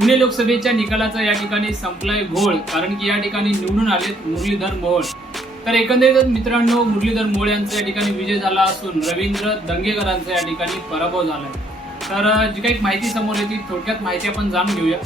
पुणे लोकसभेच्या निकालाचा या ठिकाणी संपलाय घोळ कारण की या ठिकाणी निवडून आलेत मुरलीधर मोहोळ. तर एकंदरीतच मित्रांनो मुरलीधर मोहोळ यांचा या ठिकाणी विजय झाला असून रवींद्र दंगेकरांचा या ठिकाणी पराभव झालाय. तर जी काही माहिती समोर येते थोडक्यात माहिती आपण जाणून घेऊया.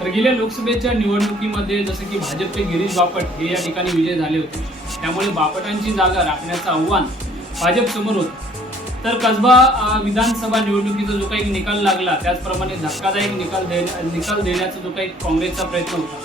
तर गेल्या लोकसभेच्या निवडणुकीमध्ये जसं की भाजपचे गिरीश बापट हे या ठिकाणी विजय झाले होते. त्यामुळे बापटांची जागा राखण्याचं आव्हान भाजपसमोर होतं. तर कसबा विधानसभा निवडणुकीचा जो काही निकाल लागला त्याचप्रमाणे धक्कादायक निकाल दे निकाल देण्याचा जो काही काँग्रेसचा प्रयत्न होता.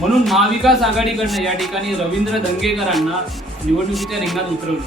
म्हणून महाविकास आघाडीकडनं या ठिकाणी रवींद्र दंगेकरांना निवडणुकीच्या रिंगणात उतरवलं.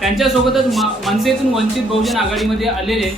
त्यांच्यासोबतच म- मनसेतून वंचित बहुजन आघाडीमध्ये आलेले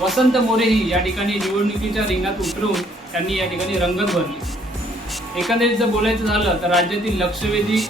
वसंत मोरेही या ठिकाणी निवडणुकीच्या रिंगणात उतरवून त्यांनी या ठिकाणी रंगत भरली. एकंदरीत जर बोलायचं झालं तर राज्यातील लक्षवेधी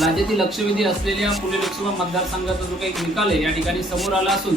राज्यातील लक्षवेधी असलेल्या पुणे लोकसभा मतदारसंघाचा जो काही निकाल आहे या ठिकाणी समोर आला असून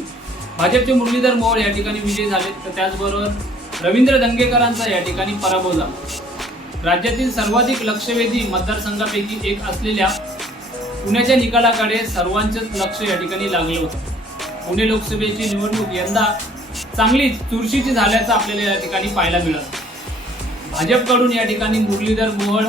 भाजपचे मुरलीधर मोहोळ या ठिकाणी विजयी झाले. तर त्याचबरोबर रवींद्र दंगेकरांचा या ठिकाणी पराभव झाला. राज्यातील सर्वाधिक लक्षवेधी मतदारसंघापैकी एक असलेल्या पुण्याच्या निकालाकडे सर्वांचंच लक्ष या ठिकाणी लागलं होतं. पुणे लोकसभेची निवडणूक यंदा चांगलीच चुरशीची झाल्याचं आपल्याला या ठिकाणी पाहायला मिळत भाजपकडून या ठिकाणी मुरलीधर मोहोळ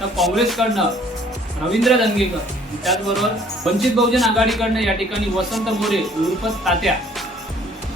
तर काँग्रेसकडनं रवींद्र दंगेकर त्याचबरोबर वंचित बहुजन आघाडीकडनं या ठिकाणी वसंत मोरे उर्फ तात्या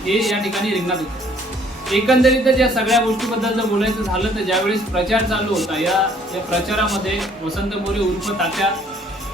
हे या ठिकाणी रिंगणात होते. एकंदरीतच या सगळ्या गोष्टीबद्दल जर बोलायचं झालं तर ज्यावेळेस प्रचार चालू होता या या प्रचारामध्ये वसंत मोरे उर्फ तात्या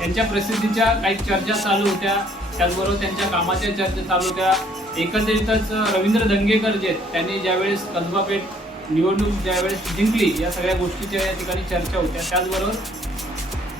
यांच्या प्रसिद्धीच्या काही चर्चा चालू होत्या. त्याचबरोबर त्यांच्या कामाच्या चर्चा चालू होत्या. एकंदरीतच रवींद्र दंगेकर जे आहेत, त्यांनी ज्यावेळेस कसबापेठ निवडणूक ज्यावेळेस जिंकली या सगळ्या गोष्टीच्या या ठिकाणी चर्चा होत्या. त्याचबरोबर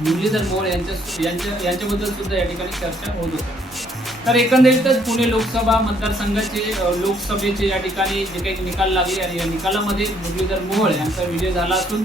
मुरलीधर मोहोळ यांच्या यांच्या यांच्याबद्दल सुद्धा या ठिकाणी चर्चा होत होत्या तर एकंदरीतच पुणे लोकसभा मतदारसंघाचे लोकसभेचे या ठिकाणी जे काही निकाल लागले आणि या निकालामध्ये मुरलीधर मोहोळ यांचा विजय झाला असून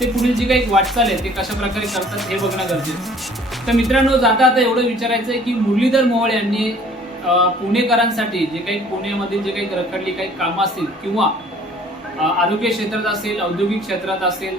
ते पुढील जी काही वाटचाल आहे ते कशा प्रकारे करतात हे बघणं गरजेचं तर मित्रांनो जाता आता एवढं विचारायचं आहे की मुरलीधर मोहोळ यांनी पुणेकरांसाठी जे काही पुण्यामध्ये जे काही रखडली काही कामं असतील किंवा आरोग्य क्षेत्रात असेल औद्योगिक क्षेत्रात असेल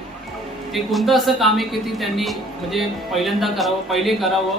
ते कोणतं असं काम आहे की ते त्यांनी म्हणजे पहिल्यांदा करावं पहिले करावं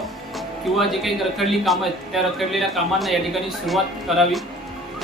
किंवा जे काही रखडली कामं आहेत त्या रखडलेल्या कामांना या ठिकाणी सुरुवात करावी.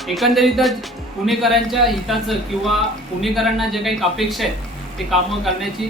एकंदरीतच पुणेकरांच्या हिताचं किंवा पुणेकरांना जे काही अपेक्षा आहेत ते कामं करण्याची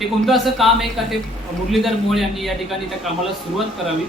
ते कोणतं असं काम आहे का ते मुरलीधर मोहोळ यांनी या ठिकाणी त्या कामाला सुरुवात करावी?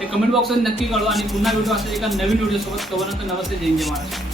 ते कमेंट बॉक्समध्ये नक्की कळवा आणि पुन्हा भेटू असं एका नवीन व्हिडिओसोबत तोपर्यंत नमस्ते जय जय महाराष्ट्र.